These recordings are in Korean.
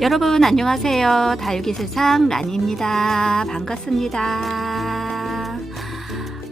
여러분 안녕하세요. 다육이 세상 라니입니다. 반갑습니다.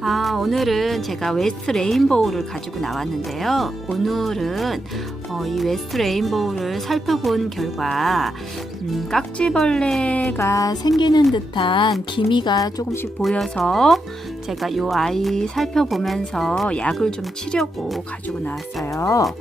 아, 오늘은 제가 웨스트 레인보우를 가지고 나왔는데요. 오늘은 어, 이 웨스트 레인보우를 살펴본 결과 음, 깍지벌레가 생기는 듯한 기미가 조금씩 보여서 제가 이 아이 살펴보면서 약을 좀 치려고 가지고 나왔어요.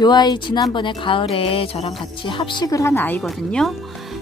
요 아이 지난번에 가을에 저랑 같이 합식을 한 아이거든요.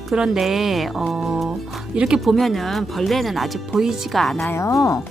그런데 어, 이렇게 보면은 벌레는 아직 보이지가 않아요.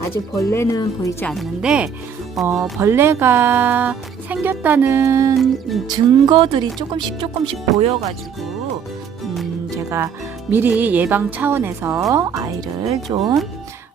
아직 벌레는 보이지 않는데 어, 벌레가 생겼다는 증거들이 조금씩 조금씩 보여가지고 음, 제가 미리 예방 차원에서 아이를 좀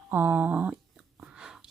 어,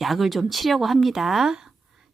약을 좀 치려고 합니다.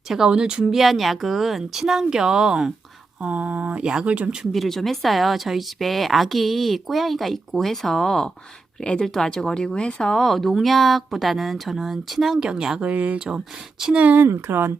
제가 오늘 준비한 약은 친환경 어, 약을 좀 준비를 좀 했어요. 저희 집에 아기 꼬양이가 있고 해서 애들도 아직 어리고 해서 농약보다는 저는 친환경 약을 좀 치는 그런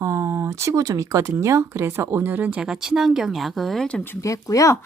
어, 치고 좀 있거든요. 그래서 오늘은 제가 친환경 약을 좀 준비했고요.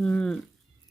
음,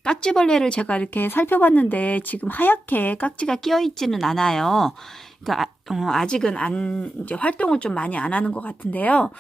깍지벌레를 제가 이렇게 살펴봤는데 지금 하얗게 깍지가 끼어 있지는 않아요. 그러니까 아, 직은 안 이제 활동을 좀 많이 안 하는 것 같은데요.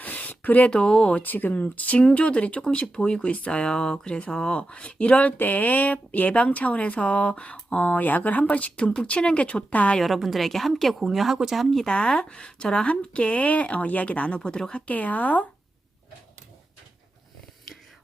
그래도 지금 징조들이 조금씩 보이고 있어요. 그래서 이럴 때 예방 차원에서 어, 약을 한 번씩 듬뿍 치는 게 좋다. 여러분들에게 함께 공유하고자 합니다. 저랑 함께 어, 이야기 나눠보도록 할게요.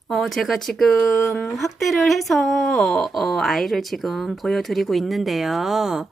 어, 제가 지금 확대를 해서 어, 아이를 지금 보여드리고 있는데요.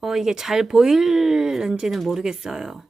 어, 이게 잘 보일는지는 모르겠어요.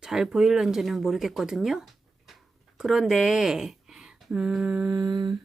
잘 보일는지는 모르겠거든요. 그런데, 음,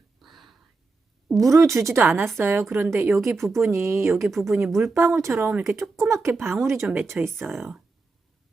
물을 주지도 않았어요. 그런데 여기 부분이, 여기 부분이 물방울처럼 이렇게 조그맣게 방울이 좀 맺혀 있어요.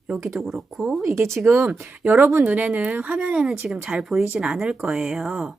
여기도 그렇고. 이게 지금 여러분 눈에는, 화면에는 지금 잘 보이진 않을 거예요.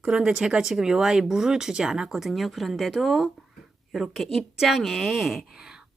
그런데 제가 지금 요 아이 물을 주지 않았거든요. 그런데도 이렇게 입장에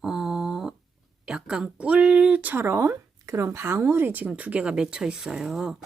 어 약간 꿀처럼 그런 방울이 지금 두 개가 맺혀 있어요.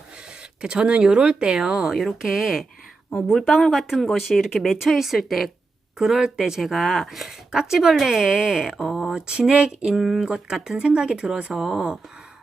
저는 요럴 때요. 이렇게 어, 물방울 같은 것이 이렇게 맺혀 있을 때 그럴 때 제가 깍지벌레의 어, 진액인 것 같은 생각이 들어서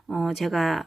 어, 제가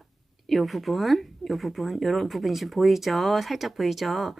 요 부분, 요 부분, 요런 부분이 지금 보이죠? 살짝 보이죠?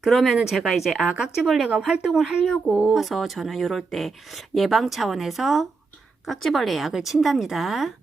그러면은 제가 이제 아 깍지벌레가 활동을 하려고 해서 저는 이럴 때 예방 차원에서 깍지벌레 약을 친답니다.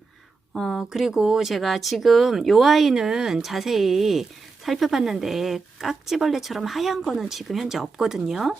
어 그리고 제가 지금 요 아이는 자세히 살펴봤는데 깍지벌레처럼 하얀 거는 지금 현재 없거든요.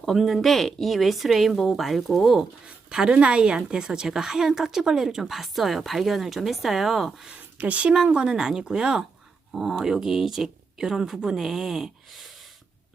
없는데 이 웨스 레인보우 말고 다른 아이한테서 제가 하얀 깍지벌레를 좀 봤어요. 발견을 좀 했어요. 그러니까 심한 거는 아니고요. 어 여기 이제 이런 부분에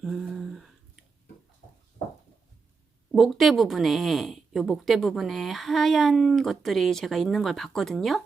음, 목대 부분에 요 목대 부분에 하얀 것들이 제가 있는 걸 봤거든요.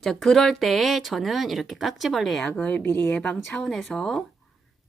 자, 그럴 때 저는 이렇게 깍지벌레 약을 미리 예방 차원에서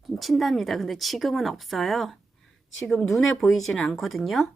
좀 친답니다. 근데 지금은 없어요. 지금 눈에 보이지는 않거든요.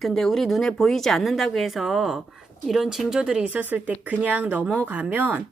근데 우리 눈에 보이지 않는다고 해서 이런 징조들이 있었을 때 그냥 넘어가면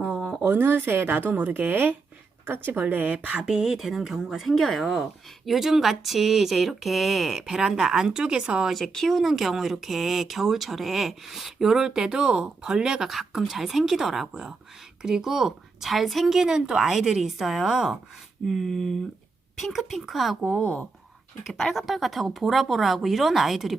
어, 어느새 나도 모르게 깍지벌레에 밥이 되는 경우가 생겨요. 요즘 같이 이제 이렇게 베란다 안쪽에서 이제 키우는 경우 이렇게 겨울철에 요럴 때도 벌레가 가끔 잘 생기더라고요. 그리고 잘 생기는 또 아이들이 있어요. 음, 핑크핑크하고 이렇게 빨갛빨갛하고 보라보라하고 이런 아이들이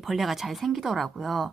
벌레가 잘 생기더라고요.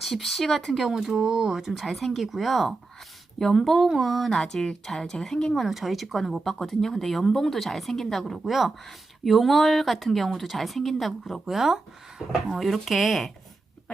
집시 같은 경우도 좀 잘 생기고요. 연봉은 아직 잘 제가 생긴 거는 저희 집 거는 못 봤거든요. 근데 연봉도 잘 생긴다 그러고요. 용얼 같은 경우도 잘 생긴다고 그러고요. 어, 이렇게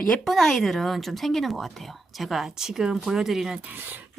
예쁜 아이들은 좀 생기는 것 같아요. 제가 지금 보여드리는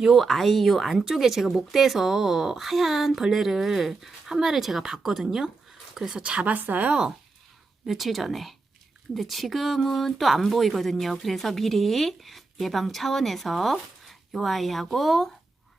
요 아이 요 안쪽에 제가 목대에서 하얀 벌레를 한 마리를 제가 봤거든요. 그래서 잡았어요. 며칠 전에. 근데 지금은 또 안 보이거든요. 그래서 미리 예방 차원에서 요 아이하고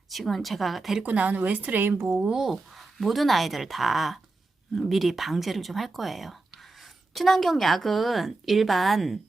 지금 제가 데리고 나오는 웨스트 레인보우 모든 아이들 다 미리 방제를 좀 할 거예요. 친환경 약은 일반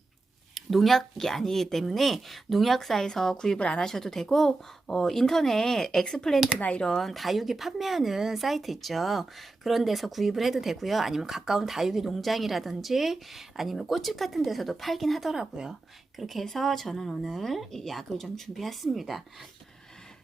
농약이 아니기 때문에 농약사에서 구입을 안 하셔도 되고 어, 인터넷 엑스플랜트나 이런 다육이 판매하는 사이트 있죠. 그런 데서 구입을 해도 되고요. 아니면 가까운 다육이 농장이라든지 아니면 꽃집 같은 데서도 팔긴 하더라고요. 그렇게 해서 저는 오늘 이 약을 좀 준비했습니다.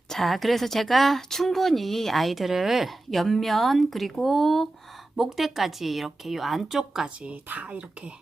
자, 그래서 제가 충분히 아이들을 옆면 그리고 목대까지 이렇게 이 안쪽까지 다 이렇게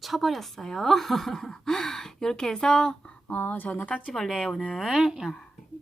쳐버렸어요. 이렇게 해서 어, 저는 깍지벌레 오늘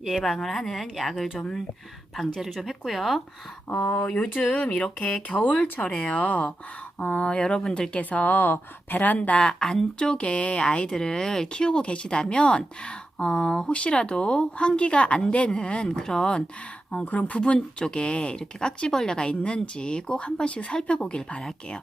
예방을 하는 약을 좀 방제를 좀 했고요. 어, 요즘 이렇게 겨울철에요. 어, 여러분들께서 베란다 안쪽에 아이들을 키우고 계시다면 어, 혹시라도 환기가 안 되는 그런 어, 그런 부분 쪽에 이렇게 깍지벌레가 있는지 꼭 한 번씩 살펴보길 바랄게요.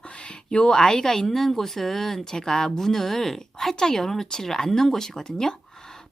요 아이가 있는 곳은 제가 문을 활짝 열어놓지를 않는 곳이거든요.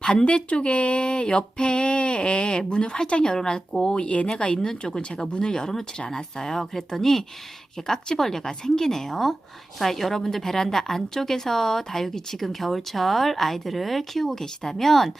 반대쪽에 옆에 문을 활짝 열어놨고 얘네가 있는 쪽은 제가 문을 열어놓지 않았어요. 그랬더니 이게 깍지벌레가 생기네요. 그러니까 여러분들 베란다 안쪽에서 다육이 지금 겨울철 아이들을 키우고 계시다면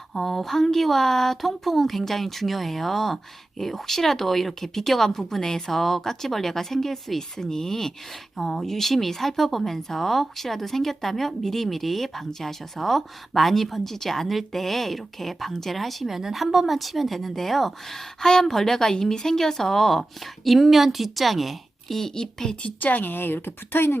어, 환기와 통풍은 굉장히 중요해요. 예, 혹시라도 이렇게 비껴간 부분에서 깍지벌레가 생길 수 있으니 어, 유심히 살펴보면서 혹시라도 생겼다면 미리미리 방지하셔서 많이 번지지 않을 때 이렇게 방제를 하시면은 한 번만 치면 되는데요. 하얀 벌레가 이미 생겨서 잎면 뒷장에 이 잎의 뒷장에 이렇게 붙어 있는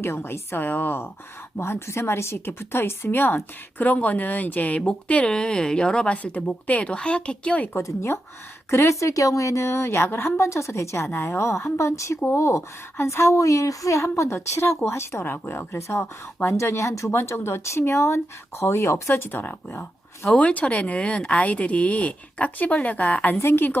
경우가 있어요. 뭐 한 두세 마리씩 이렇게 붙어 있으면 그런 거는 이제 목대를 열어봤을 때 목대에도 하얗게 끼어 있거든요. 그랬을 경우에는 약을 한 번 쳐서 되지 않아요. 한 번 치고 한 4, 5일 후에 한 번 더 치라고 하시더라고요. 그래서 완전히 한 두 번 정도 치면 거의 없어지더라고요. 겨울철에는 아이들이 깍지벌레가 안 생길 것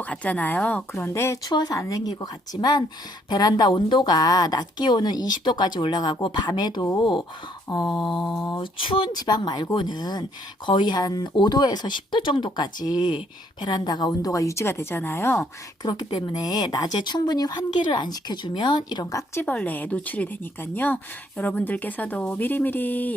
같잖아요. 그런데 추워서 안 생길 것 같지만 베란다 온도가 낮 기온은 20도까지 올라가고 밤에도 어, 추운 지방 말고는 거의 한 5도에서 10도 정도까지 베란다가 온도가 유지가 되잖아요. 그렇기 때문에 낮에 충분히 환기를 안 시켜주면 이런 깍지벌레에 노출이 되니까요. 여러분들께서도 미리미리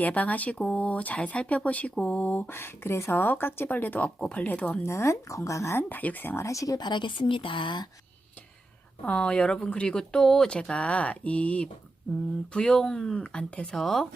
예방하시고 잘 살펴보시고 그래서 깍지벌레도 없고 벌레도 없는 건강한 다육생활 하시길 바라겠습니다. 어, 여러분 그리고 또 제가 이 음, 부용한테서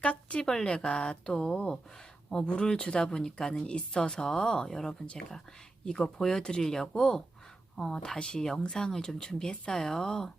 깍, 지벌레가또 어, 물을 주다 보니까는 있어서 여러분 제가 이거 보여드리려고 어, 다시 영상을 좀 준비했어요.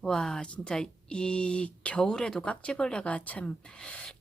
와 진짜 이 겨울에도 깍지벌레가 참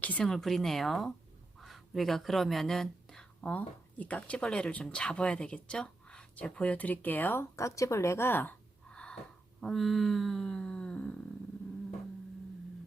기승을 부리네요. 우리가 그러면은 어, 이 깍지벌레를 좀 잡아야 되겠죠? 제가 보여드릴게요. 깍지벌레가 음...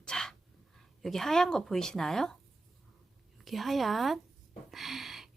자, 여기 하얀 거 보이시나요? 여기 하얀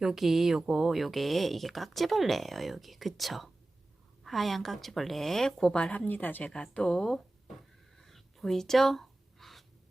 여기 요거 요게 이게 깍지벌레예요. 여기 그쵸? 하얀 깍지벌레 고발합니다. 제가 또 보이죠?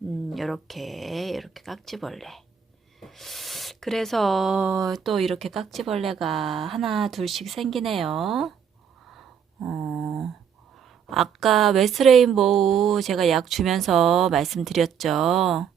음, 요렇게 이렇게 깍지벌레. 그래서 또 이렇게 깍지벌레가 하나 둘씩 생기네요. 어, 아까 웨스레인보우 제가 약 주면서 말씀드렸죠.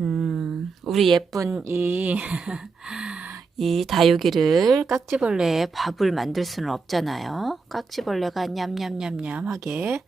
음, 우리 예쁜 이, 이 다육이를 깍지벌레에 밥을 만들 수는 없잖아요. 깍지벌레가 냠냠냠냠 하게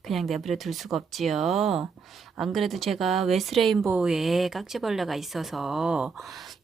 그냥 내버려 둘 수가 없지요. 안 그래도 제가 웨스레인보우에 깍지벌레가 있어서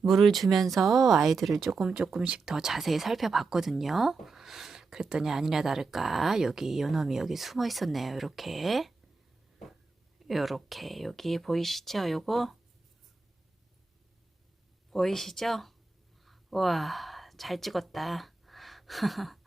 물을 주면서 아이들을 조금 조금씩 더 자세히 살펴봤거든요. 그랬더니 아니나 다를까 여기 요놈이 여기 숨어 있었네요. 이렇게 요렇게 여기 보이시죠? 요거 보이시죠? 와, 잘 찍었다.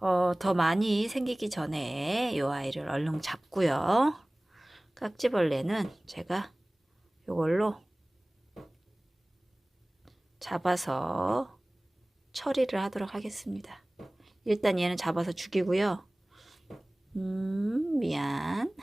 어, 더 많이 생기기 전에 요 아이를 얼른 잡고요. 깍지벌레는 제가 요걸로 잡아서 처리를 하도록 하겠습니다. 일단 얘는 잡아서 죽이고요. 음, 미안.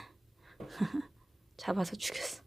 잡아서 죽였어.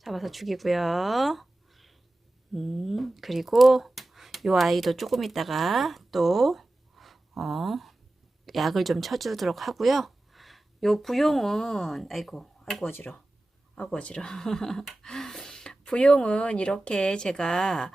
잡아서 죽이고요. 음, 그리고 요 아이도 조금 있다가 또, 어, 약을 좀 쳐주도록 하고요. 요 부용은, 아이고, 아이고, 어지러. 아이고, 어지러. 부용은 이렇게 제가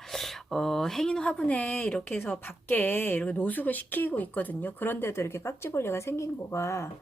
어, 행인 화분에 이렇게 해서 밖에 이렇게 노숙을 시키고 있거든요. 그런데도 이렇게 깍지벌레가 생긴 거가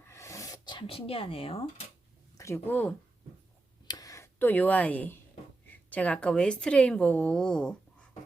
참 신기하네요. 그리고 또 요 아이 제가 아까 웨스트 레인보우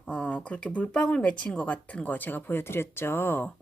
어, 그렇게 물방울 맺힌 것 같은 거 제가 보여드렸죠.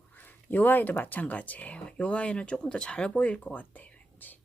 요 아이도 마찬가지예요. 요 아이는 조금 더 잘 보일 것 같아요. 왠지.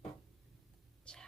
자,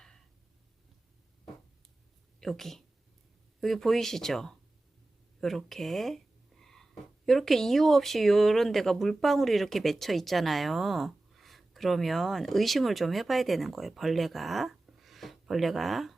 여기 여기 보이시죠? 요렇게 요렇게 이유 없이 요런 데가 물방울이 이렇게 맺혀 있잖아요. 그러면 의심을 좀 해봐야 되는 거예요. 벌레가 벌레가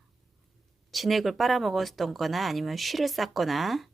진액을 빨아먹었던 거나 아니면 쉬를 쌌거나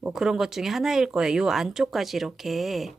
뭐 그런 것 중에 하나일 거예요. 요 안쪽까지 이렇게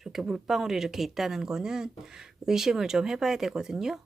이렇게 물방울이 이렇게 있다는 거는 의심을 좀 해봐야 되거든요.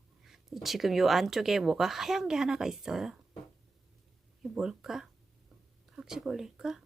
지금 요 안쪽에 뭐가 하얀 게 하나가 있어요. 이게 뭘까? 깍지벌레일까?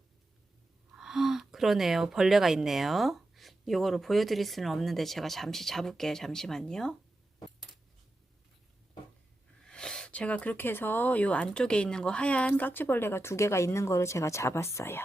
아, 그러네요. 벌레가 있네요. 요거를 보여드릴 수는 없는데 제가 잠시 잡을게요. 잠시만요. 제가 그렇게 해서 요 안쪽에 있는 거 하얀 깍지벌레가 두 개가 있는 거를 제가 잡았어요.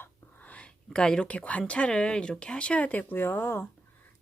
그러니까 이렇게 관찰을 이렇게 하셔야 되고요.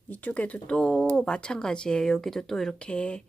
이쪽에도 또 마찬가지예요. 여기도 또 이렇게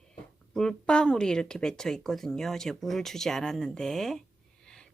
물방울이 이렇게 맺혀 있거든요. 제가 물을 주지 않았는데.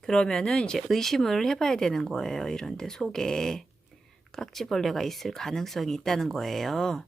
그러면은 이제 의심을 해봐야 되는 거예요. 이런데 속에 깍지벌레가 있을 가능성이 있다는 거예요.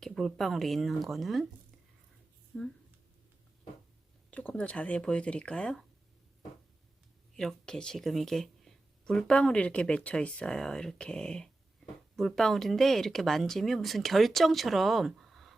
이렇게 물방울이 있는 거는 음? 조금 더 자세히 보여드릴까요? 이렇게 지금 이게 물방울이 이렇게 맺혀 있어요. 이렇게 물방울인데 이렇게 만지면 무슨 결정처럼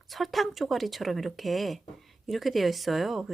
설탕 쪼가리처럼 이렇게 이렇게 되어 있어요.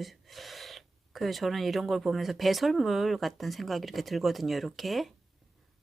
그, 그 저는 이런 걸 보면서 배설물 같은 생각이 이렇게 들거든요. 이렇게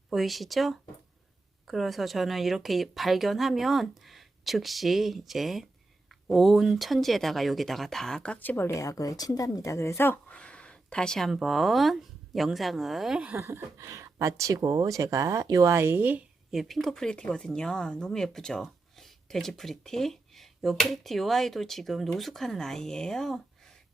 보이시죠? 그래서 저는 이렇게 발견하면 즉시 이제 온 천지에다가 여기다가 다 깍지벌레 약을 친답니다. 그래서 다시 한번 영상을 마치고 제가 요 아이 이 핑크 프리티거든요. 너무 예쁘죠? 돼지 프리티. 요 프리티 요 아이도 지금 노숙하는 아이예요.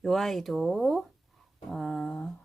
요 아이도 어,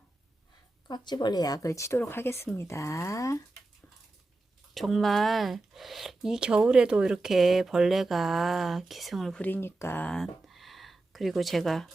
깍지벌레 약을 치도록 하겠습니다. 정말 이 겨울에도 이렇게 벌레가 기승을 부리니까 그리고 제가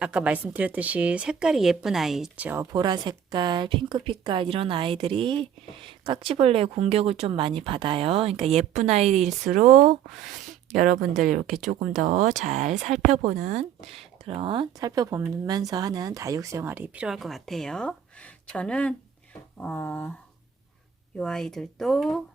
아까 말씀드렸듯이 색깔이 예쁜 아이 있죠. 보라 색깔, 핑크 빛깔 이런 아이들이 깍지벌레 공격을 좀 많이 받아요. 그러니까 예쁜 아이일수록 여러분들 이렇게 조금 더 잘 살펴보는 그런 살펴보면서 하는 다육 생활이 필요할 것 같아요. 저는 어, 이 아이들도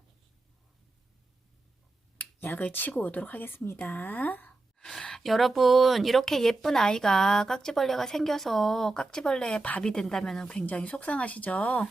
약을 치고 오도록 하겠습니다. 여러분 이렇게 예쁜 아이가 깍지벌레가 생겨서 깍지벌레의 밥이 된다면 굉장히 속상하시죠?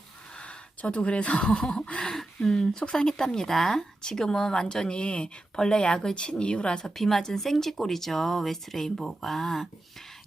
저도 그래서 음, 속상했답니다. 지금은 완전히 벌레 약을 친 이유라서 비 맞은 생쥐꼴이죠. 웨스트 레인보우가.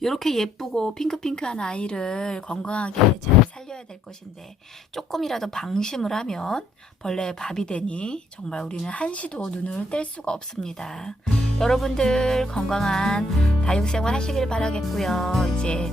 이렇게 예쁘고 핑크핑크한 아이를 건강하게 잘 살려야 될 것인데 조금이라도 방심을 하면 벌레의 밥이 되니 정말 우리는 한시도 눈을 뗄 수가 없습니다. 여러분들 건강한 다육생활 하시길 바라겠고요. 이제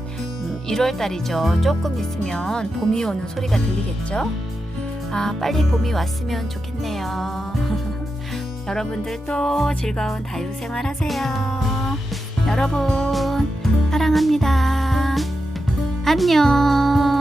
1월 달이죠. 조금 있으면 봄이 오는 소리가 들리겠죠? 아, 빨리 봄이 왔으면 좋겠네요. 여러분들도 즐거운 다육 생활 하세요. 여러분, 사랑합니다. 안녕.